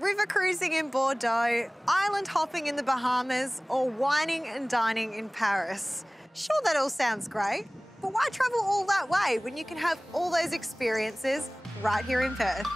river cruising in Bordeaux, island hopping in the Bahamas, or wining and dining in Paris. Sure, that all sounds great, but why travel all that way when you can have all those experiences right here in Perth?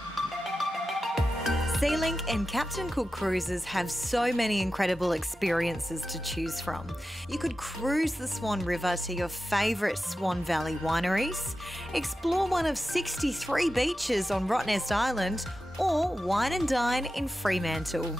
SeaLink and Captain Cook Cruises have so many incredible experiences to choose from. You could cruise the Swan River to your favourite Swan Valley wineries, explore one of 63 beaches on Rottnest Island, or wine and dine in Fremantle.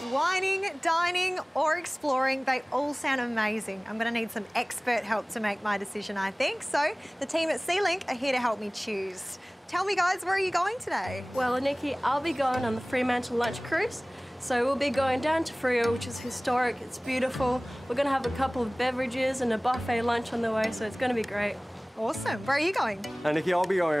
Wining, dining, or exploring, they all sound amazing. I'm going to need some expert help to make my decision, I think. So the team at SeaLink are here to help me choose. Tell me, guys, where are you going today? Well, Nikki, I'll be going on the Fremantle Lunch Cruise. So we'll be going down to Freo, which is historic, it's beautiful. We're going to have a couple of beverages and a buffet lunch on the way, so it's going to be great. Awesome. Where are you going? And Nikki, I'll be going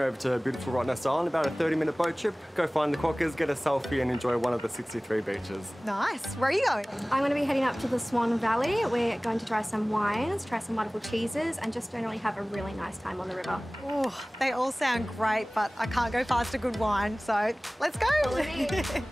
over to beautiful Rottnest Island, about a 30 minute boat trip, go find the quokkas, get a selfie and enjoy one of the 63 beaches. Nice. Where are you going? I'm going to be heading up to the Swan Valley. We're going to try some wines, try some wonderful cheeses, and just generally have a really nice time on the river. Oh, they all sound great, but I can't go past a good wine, so let's go.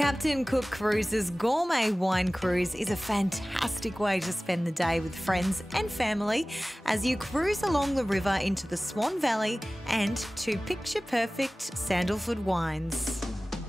Captain Cook Cruises Gourmet Wine Cruise is a fantastic way to spend the day with friends and family as you cruise along the river into the Swan Valley and to picture perfect Sandalford wines.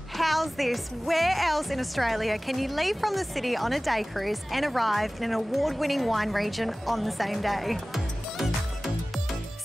How's this? Where else in Australia can you leave from the city on a day cruise and arrive in an award winning wine region on the same day?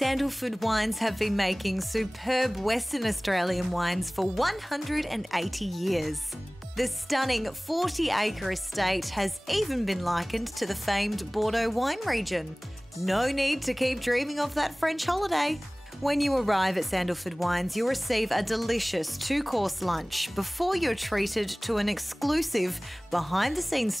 Sandalford Wines have been making superb Western Australian wines for 180 years. The stunning 40 acre estate has even been likened to the famed Bordeaux wine region. No need to keep dreaming of that French holiday. When you arrive at Sandalford Wines, you'll receive a delicious two course lunch before you're treated to an exclusive behind the scenes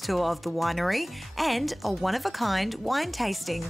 tour of the winery and a one of a kind wine tasting.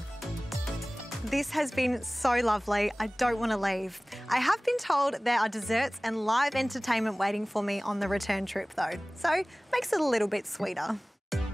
This has been so lovely. I don't want to leave. I have been told there are desserts and live entertainment waiting for me on the return trip though, so makes it a little bit sweeter.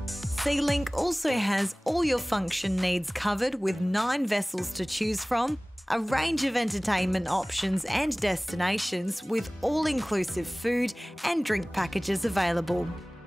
SeaLink also has all your function needs covered with nine vessels to choose from, a range of entertainment options and destinations with all inclusive food and drink packages available.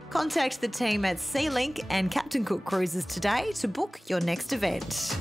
Contact the team at SeaLink and Captain Cook Cruises today to book your next event.